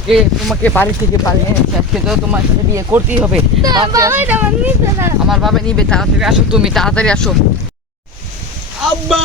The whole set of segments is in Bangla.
আজকে তোমাকে বাড়ি থেকে পালিয়ে এনেছি। আজকে তো তোমার সাথে বিয়ে করতেই হবে। আমার বাবা নিবে তাড়াতাড়ি আসো তুমি তাড়াতাড়ি আসো। আব্বা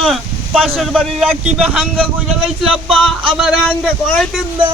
পাশের বাড়ির রাকিবে হাঙ্গা কইরা আব্বা আমার হাঙ্গা করাইতেন না।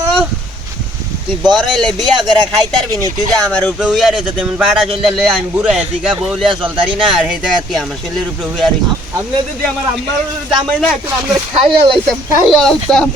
তুই বড় বিয়া করে খাইতারবি নি তুই যে আমার উপরে উইয়ার হয়েছে তেমন পাড়া চললে লই আমি বুড়ো আছি গা বউলিয়া চলতারি না আর সেই জায়গা তুই আমার শরীরের উপরে উইয়ার হয়েছিস আপনি যদি আমার আম্মার জামাই না একটু আমরা খাইয়া লাইতাম খাইয়া লাইতাম।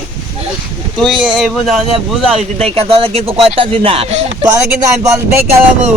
তুই এই মনে হয় বুঝা হয়েছি দেখা তোরা কিন্তু কইতাছি না। তোরা কিন্তু আমি বল দেখা বাবু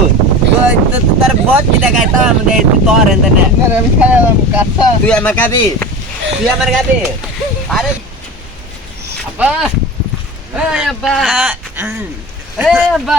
তোর বট কি দেখাই তো আমি তোর তুই আমার খাবি? তুই আমার খাবি? আরে আব্বা। এই আব্বা। আহ, এই আব্বা।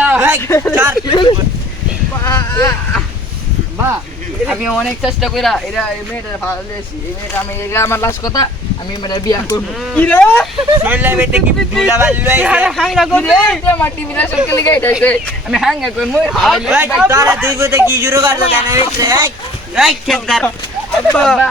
আমি অনেক চেষ্টা কইরা এরা এই মেয়েটা ভালো এই মেয়েটা আমি এটা আমার লাস্ট কথা। আমি মেয়েটা বিয়া করব কি রে কি দুলা বালু হয়েছে? হাঙ্গা করবে লিগে আমি তোরা তুই কি। আব্বা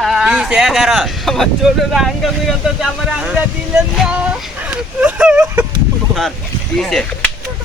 সে করো? আমার ছোট হাঙ্গা কইরা তো আমার হাঙ্গা দিলেন না ছাড়, কি সে?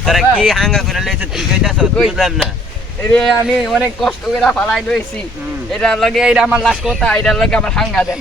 তোরা কি হাঙ্গা করে লইছে তুই কইতাছ বুঝলাম না এরে আমি অনেক কষ্ট করে ফালাই লইছি। এটা লাগে এটা আমার লাস্ট কথা এটা লাগে আমার হাঙ্গা দেন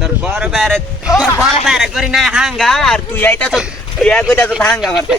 তোর বড় বাইরে তোর বড় বাইরে করি না হাঙ্গা আর তুই আইতাছ তুই কইতাছ হাঙ্গা করতে